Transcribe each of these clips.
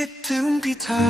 คิดถึงพิธา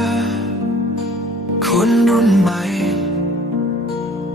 คนรุ่นใหม่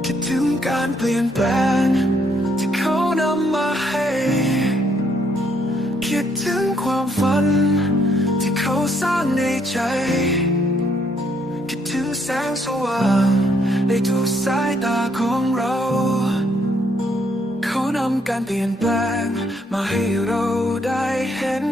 คิดถึงการเปลี่ยนแปลง ที่เขานำมาให้ คิดถึงความฝัน ที่เขาสร้างในใจ คิดถึงแสงสว่างในทุกสายตาของเรา เขานำการเปลี่ยนแปลง มาให้เราได้เห็น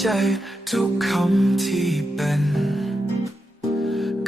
ใจทุกคำที่เป็น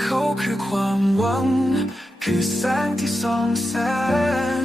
เขาคือความหวัง คือแสงที่ส่องแสง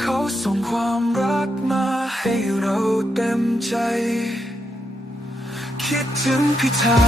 เขาส่งความรักมาให้เราเต็มใจ คิดถึงพิธา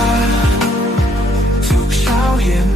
ทุกเช้าเย็น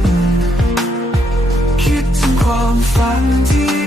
คิดถึงความฝันที่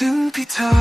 ถึงพิธอ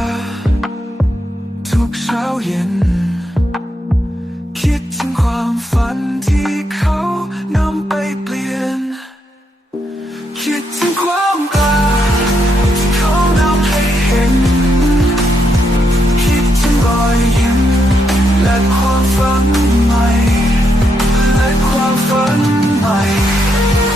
ทุกเช้าเย็น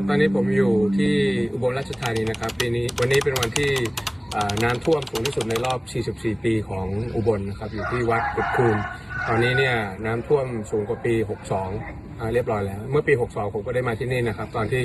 ครับตอนนี้ผมอยู่ที่อุบลราชธานีนะครับปีนี้วันนี้เป็นวันที่น้ำท่วมสูงที่สุดในรอบ 44 ปีของอุบลนะครับ อยู่ที่วัดกุดคูนตอนนี้เนี่ยน้ำท่วมสูงกว่าปี 62 เรียบร้อยแล้ว เมื่อปี 62 ผมก็ได้มาที่นี่นะครับ ตอนที่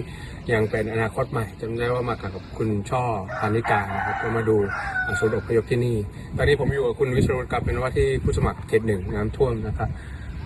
ยังเป็นอนาคตใหม่จำได้ว่ามากับคุณช่อพานิกานะครับก็มาดูอ่าศูนย์อพยพที่นี่ ตอนนี้ผมอยู่กับคุณวิศรุตกับเป็นว่าที่ผู้สมัครเขตหนึ่งน้ำท่วมนะครับ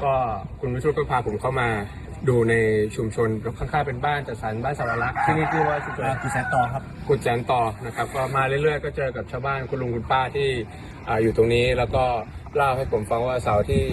ก็คุณวิศรุตก็พาผมเข้ามา ดูในชุมชนข้างๆเป็นบ้านจัดสรรบ้านสารลักษณ์ที่นี่ที่ว่าชุมชนกุแสนต่อครับกุดแจนต่อนะครับ ก็มาเรื่อยๆ ก็เจอกับชาวบ้านคุณลุงคุณป้าที่อ่าอยู่ตรงนี้แล้วก็เล่าให้ผมฟังว่าเสาที่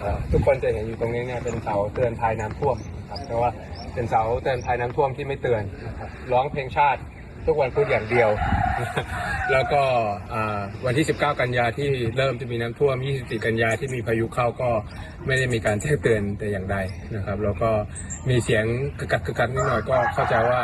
เอ่อทุกคนจะเห็นอยู่ตรงนี้เนี่ยเป็นเสาเตือนภัยน้ำท่วมนะครับแต่ว่าเป็นเสาเตือนภัยน้ำท่วมที่ไม่เตือนนะครับร้องเพลงชาติ ทุกวันพูดอย่างเดียว แล้วก็วันที่ 19 กันยาที่เริ่มจะมีน้ำท่วม 24 กันยาที่มีพายุเข้าก็ไม่ได้มีการแจ้งเตือนแต่อย่างใดนะครับ แล้วก็มีเสียงกึกกักกึกกักนิดหน่อยก็เข้าใจว่า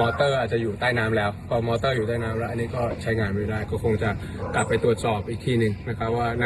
มอเตอร์อาจจะอยู่ใต้น้ำแล้ว พอมอเตอร์อยู่ใต้น้ำแล้ว อันนี้ก็ใช้งานไม่ได้ก็คงจะกลับไปตรวจสอบอีกทีหนึ่งนะครับว่าณ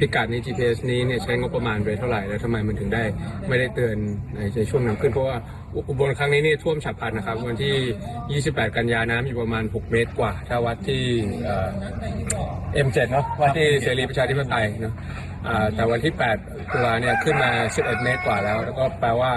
พิกัดนี้ GPS นี้เนี่ยใช้งบประมาณไปเท่าไหร่ แล้วทำไมมันถึงได้ไม่ได้เตือนในช่วงน้ำขึ้น เพราะว่าอุบลครั้งนี้นี่ท่วมฉับพลันนะครับ วันที่ 28 กันยาน้ำอยู่ประมาณ 6 เมตรกว่า ถ้าวัดที่เอ่อ M7 เนาะวัดที่เสรีประชาธิปไตยเนาะแต่วันที่8ตุลาเนี่ยขึ้นมา 11 เมตรกว่าแล้ว แล้วก็แปลว่า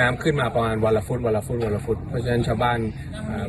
น้ำขึ้นมาประมาณวันละฟุตวันละฟุตวันละฟุต เพราะฉะนั้นชาวบ้าน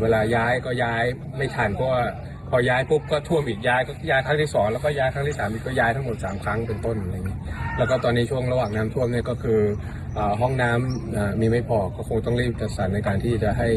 เวลาย้ายก็ย้ายไม่ทันเพราะว่า พอย้ายปุ๊บก็ท่วมอีกย้ายก็ย้ายครั้งที่สองแล้วก็ย้ายครั้งที่สามอีกก็ย้ายทั้งหมดสามครั้งเป็นต้นอะไรอย่างเงี้ยแล้วก็ตอนนี้ช่วงระหว่างน้ำท่วมเนี่ยก็คือห้องน้ำอ่ามีไม่พอก็คงต้องรีบจัดสรรในการที่จะให้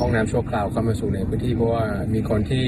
ห้องน้ำชั่วคราวเข้ามาสู่ในพื้นที่เพราะว่ามีคนที่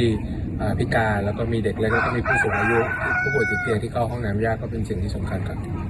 พิการแล้วก็มีเด็กเล็กแล้วก็มีผู้สูงอายุผู้ป่วยติดเตียงที่เข้าห้องน้ำยากก็เป็นสิ่งที่สำคัญครับ